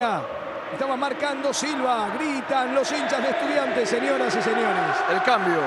Estaba marcando Silva, gritan los hinchas de estudiantes, señoras y señores. El cambio.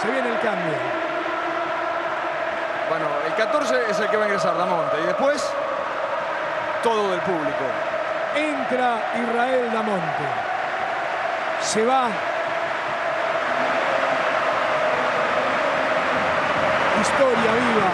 Se viene el cambio. Bueno, el 14 es el que va a ingresar Damonte. Y después, todo del público. Entra Israel Damonte. Se va. Historia viva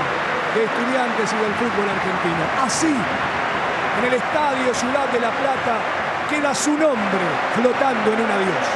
de estudiantes y del fútbol argentino. Así, en el Estadio Ciudad de La Plata, queda su nombre flotando en un adiós.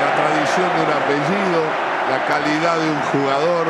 La tradición de un apellido, la calidad de un jugador,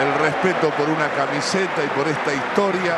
el respeto por una camiseta y por esta historia.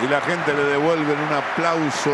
Y la gente le devuelve un aplauso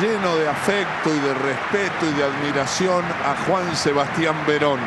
lleno de afecto y de respeto y de admiración a Juan Sebastián Verón.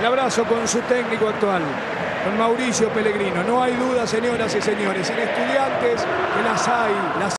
El abrazo con su técnico actual, con Mauricio Pellegrino. No hay duda, señoras y señores, en estudiantes que las hay, las